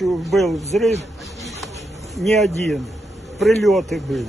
Был взрыв не один, прилеты были.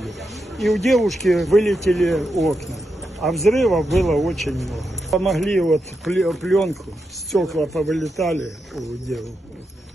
И у девушки вылетели окна. А взрывов было очень много. Помогли вот пле- пленку, стекла повылетали у девушки,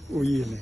у Ины.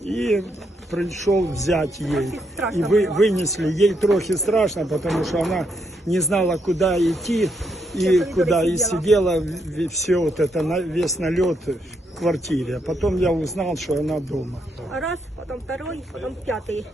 И пришел взять ей. И вы, вынесли. Ей трохи страшно, потому что она не знала, куда идти и куда. И сидела все вот это, весь налет в квартире. А потом я узнал, что она дома. Раз, потом второй, потом пятый.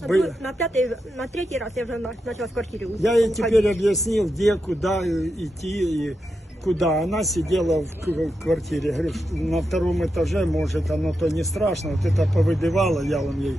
Друг- на пятый, на третий раз я уже на- начала с квартиры Я ей теперь объяснил, где, куда идти и куда. Она сидела в квартире. Говорю, на втором этаже, может, оно то не страшно. Вот это повыдевало, я вам ей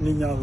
менял.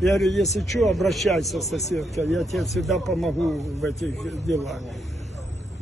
Я говорю, если что, обращайся, соседка, я тебе всегда помогу в этих делах.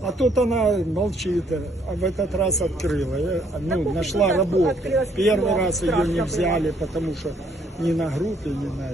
А тут она молчит, а в этот раз открыла. Я, ну, нашла работу. Первый раз ее не взяли, потому что ни на группе, ни на...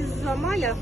Из-за мая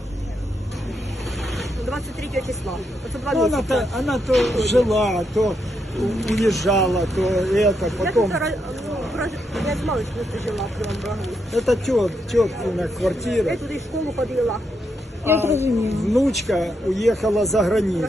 23 числа. Это Ну, месяца. она-то, она то жила, то уезжала, то это, Я потом... тут ра- ну, раз- я з маличності жила в цьому Брагу. Это тет, теткина Я квартира. туди в школу ходила А внучка уехала за за границу.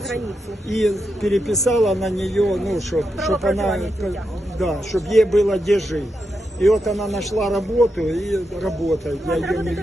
И переписала на нее, ну, чтоб, чтоб она, дитя. да, чтобы ей было где жить. И вот она нашла работу и работает. Я Вона ее не